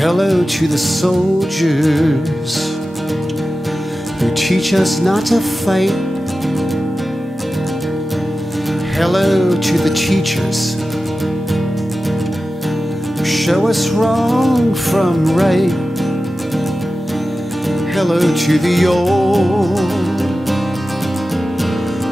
Hello to the soldiers who teach us not to fight. Hello to the teachers who show us wrong from right. Hello to the old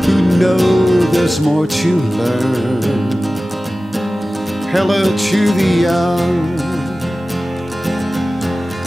who know there's more to learn. Hello to the young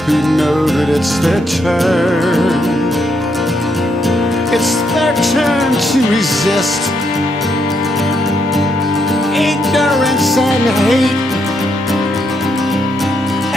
who know that it's their turn. It's their turn to resist ignorance and hate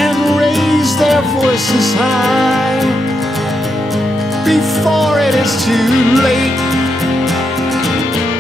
and raise their voices high before it is too late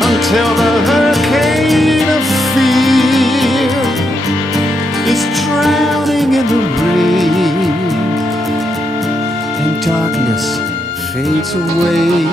until the hurricane darkness fades away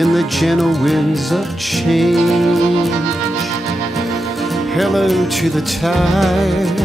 in the gentle winds of change. Hello to the tide.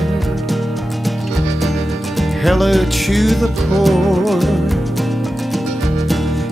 Hello to the poor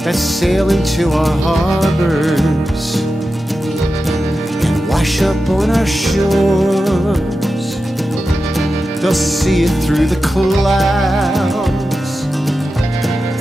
that sail into our harbors and wash up on our shores. They'll see it through the clouds,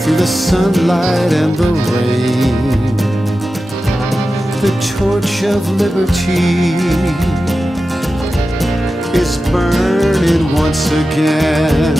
through the sunlight and the rain. The torch of liberty is burning once again.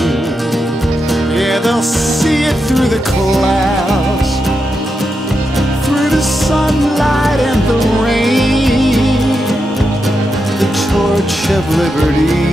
Yeah, they'll see it through the clouds, through the sunlight and the rain. The torch of liberty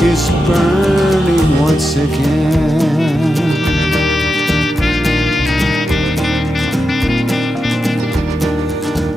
is once again.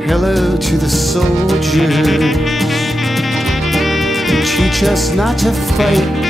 Hello to the soldiers who teach us not to fight